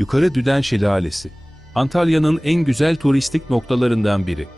Yukarı Düden Şelalesi. Antalya'nın en güzel turistik noktalarından biri.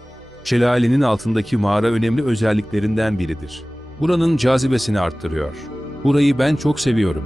Şelalenin altındaki mağara önemli özelliklerinden biridir. Buranın cazibesini arttırıyor. Burayı ben çok seviyorum.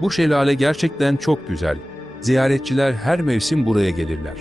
Bu şelale gerçekten çok güzel. Ziyaretçiler her mevsim buraya gelirler.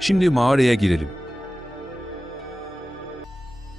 Şimdi mağaraya girelim.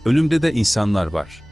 Önümde de insanlar var.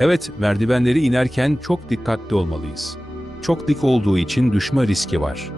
Evet, merdivenleri inerken çok dikkatli olmalıyız. Çok dik olduğu için düşme riski var.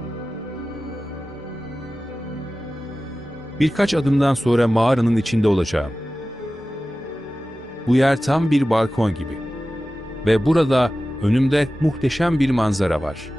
Birkaç adımdan sonra mağaranın içinde olacağım. Bu yer tam bir balkon gibi. Ve burada önümde muhteşem bir manzara var.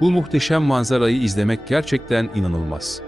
Bu muhteşem manzarayı izlemek gerçekten inanılmaz.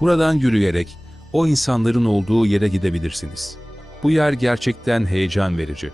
Buradan yürüyerek o insanların olduğu yere gidebilirsiniz. Bu yer gerçekten heyecan verici.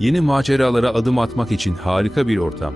Yeni maceralara adım atmak için harika bir ortam.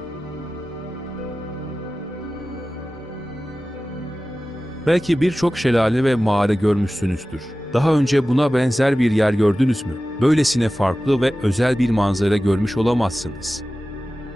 Belki birçok şelale ve mağara görmüşsünüzdür. Daha önce buna benzer bir yer gördünüz mü? Böylesine farklı ve özel bir manzara görmüş olamazsınız.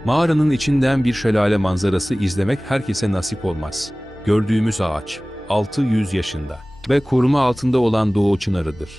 Mağaranın içinden bir şelale manzarası izlemek herkese nasip olmaz. Gördüğümüz ağaç 600 yaşında ve koruma altında olan Doğu Çınarı'dır.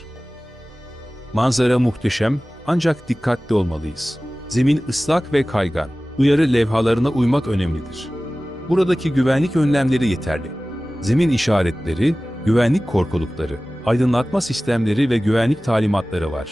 Manzara muhteşem ancak dikkatli olmalıyız. Zemin ıslak ve kaygan. Uyarı levhalarına uymak önemlidir. Buradaki güvenlik önlemleri yeterli. Zemin işaretleri, güvenlik korkulukları, aydınlatma sistemleri ve güvenlik talimatları var.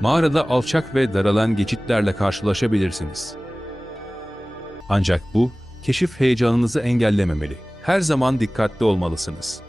Mağarada alçak ve daralan geçitlerle karşılaşabilirsiniz. Ancak bu, keşif heyecanınızı engellememeli. Her zaman dikkatli olmalısınız.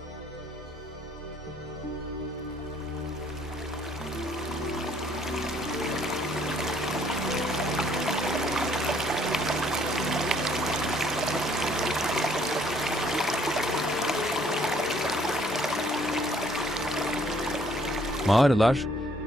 Mağaralar,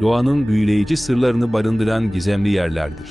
doğanın büyüleyici sırlarını barındıran gizemli yerlerdir.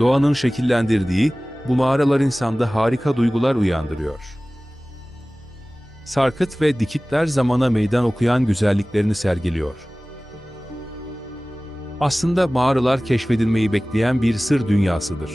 Doğanın şekillendirdiği bu mağaralar insanda harika duygular uyandırıyor. Sarkıt ve dikitler zamana meydan okuyan güzelliklerini sergiliyor. Aslında mağaralar keşfedilmeyi bekleyen bir sır dünyasıdır.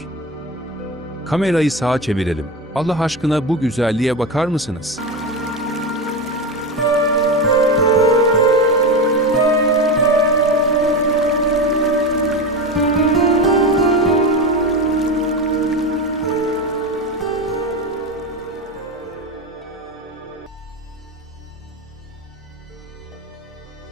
Kamerayı sağa çevirelim. Allah aşkına bu güzelliğe bakar mısınız?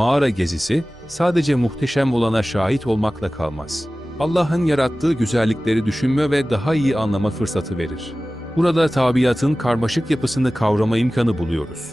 Mağara gezisi sadece muhteşem olana şahit olmakla kalmaz. Allah'ın yarattığı güzellikleri düşünme ve daha iyi anlama fırsatı verir. Burada tabiatın karmaşık yapısını kavrama imkanı buluyoruz.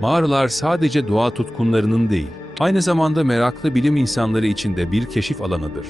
Mağaralar sadece doğa tutkunlarının değil, aynı zamanda meraklı bilim insanları için de bir keşif alanıdır.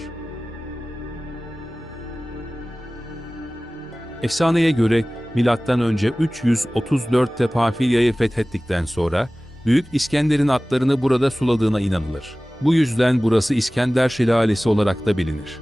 Efsaneye göre M.Ö. 334'te Pafilya'yı fethettikten sonra Büyük İskender'in atlarını burada suladığına inanılır. Bu yüzden burası İskender Şelalesi olarak da bilinir.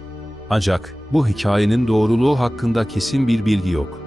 Ancak bu hikayenin doğruluğu hakkında kesin bir bilgi yok.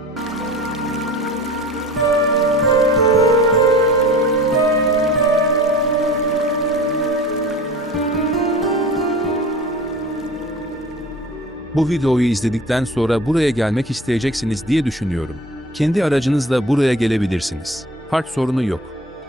Bu videoyu izledikten sonra buraya gelmek isteyeceksiniz diye düşünüyorum. Kendi aracınızla buraya gelebilirsiniz. Park sorunu yok.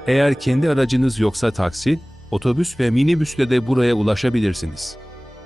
Eğer kendi aracınız yoksa taksi, otobüs ve minibüsle de buraya ulaşabilirsiniz.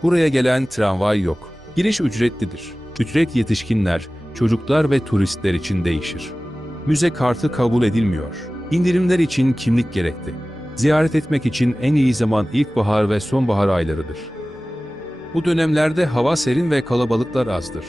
Buraya gelen tramvay yok. Giriş ücretlidir. Ücret yetişkinler, çocuklar ve turistler için değişir. Müze kartı kabul edilmiyor. İndirimler için kimlik gerekli. Ziyaret etmek için en iyi zaman ilkbahar ve sonbahar aylarıdır. Bu dönemlerde hava serin ve kalabalıklar azdır.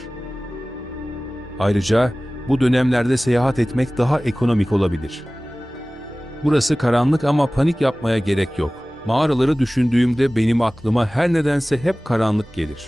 Ayrıca bu dönemlerde seyahat etmek daha ekonomik olabilir. Burası karanlık ama panik yapmaya gerek yok. Mağaraları düşündüğümde benim aklıma her nedense hep karanlık gelir.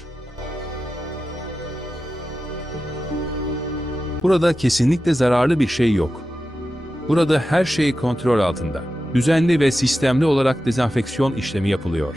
Burada kesinlikle zararlı bir şey yok. Burada her şey kontrol altında. Düzenli ve sistemli olarak dezenfeksiyon işlemi yapılıyor.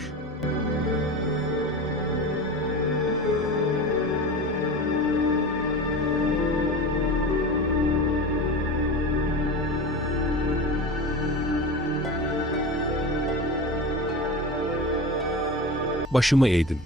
Başımı eğdim.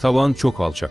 Tavan çok alçak.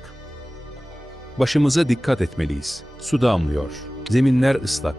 Başımıza dikkat etmeliyiz. Su damlıyor. Zeminler ıslak.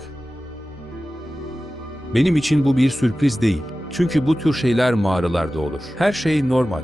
Benim için bu bir sürpriz değil. Çünkü bu tür şeyler mağaralarda olur. Her şey normal.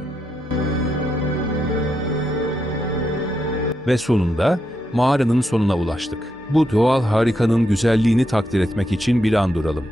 Ve sonunda mağaranın sonuna ulaştık. Bu doğal harikanın güzelliğini takdir etmek için bir an duralım.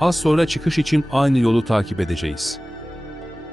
Az sonra çıkış için aynı yolu takip edeceğiz.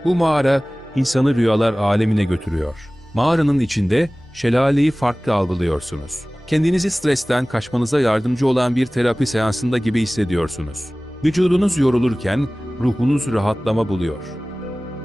Bu mağara insanı rüyalar alemine götürüyor. Mağaranın içinde şelaleyi farklı algılıyorsunuz. Kendinizi stresten kaçmanıza yardımcı olan bir terapi seansında gibi hissediyorsunuz. Vücudunuz yorulurken ruhunuz rahatlama buluyor.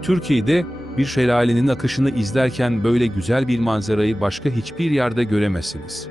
Türkiye'de bir şelalenin akışını izlerken böyle güzel bir manzarayı başka hiçbir yerde göremezsiniz.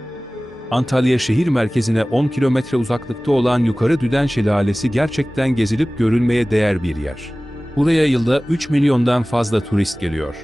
Antalya şehir merkezine 10 kilometre uzaklıkta olan Yukarı Düden Şelalesi gerçekten gezilip görülmeye değer bir yer. Buraya yılda 3 milyondan fazla turist geliyor.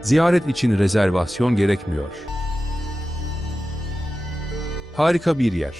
Ziyaret için rezervasyon gerekmiyor. Harika bir yer.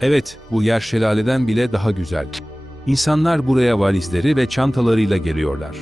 Evet, bu yer şelaleden bile daha güzel. İnsanlar buraya valizleri ve çantalarıyla geliyorlar.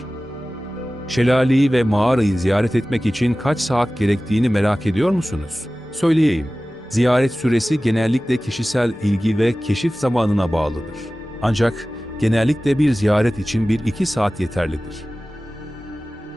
Şelaleyi ve mağarayı ziyaret etmek için kaç saat gerektiğini merak ediyor musunuz? Söyleyeyim. Ziyaret süresi genellikle kişisel ilgi ve keşif zamanına bağlıdır. Ancak genellikle bir ziyaret için 1-2 saat yeterlidir.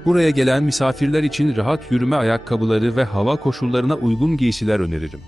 Buraya gelen misafirler için rahat yürüme ayakkabıları ve hava koşullarına uygun giysiler öneririm.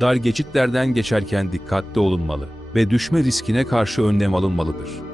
Dar geçitlerden geçerken dikkatli olunmalı ve düşme riskine karşı önlem alınmalıdır.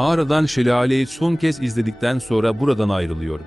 Mağaradan şelaleyi son kez izledikten sonra buradan ayrılıyorum.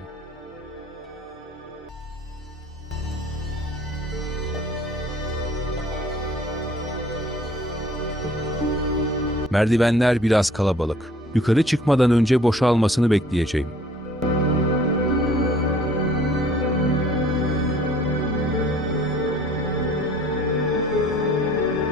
Merdivenler biraz kalabalık. Yukarı çıkmadan önce boşalmasını bekleyeceğim.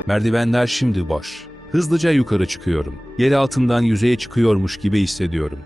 Merdivenler şimdi boş. Hızlıca yukarı çıkıyorum. Yer altından yüzeye çıkıyormuş gibi hissediyorum.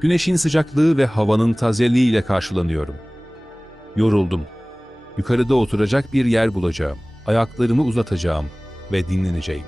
Güneşin sıcaklığı ve havanın tazeliğiyle karşılanıyorum. Yoruldum. Yukarıda oturacak bir yer bulacağım. Ayaklarımı uzatacağım ve dinleneceğim.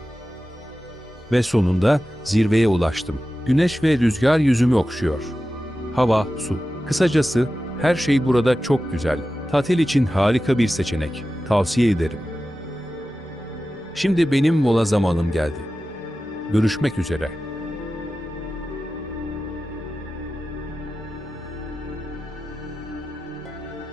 Ve sonunda zirveye ulaştım. Güneş ve rüzgar yüzümü okşuyor. Hava, su. Kısacası her şey burada çok güzel. Tatil için harika bir seçenek. Tavsiye ederim. Şimdi benim mola zamanım geldi. Görüşmek üzere.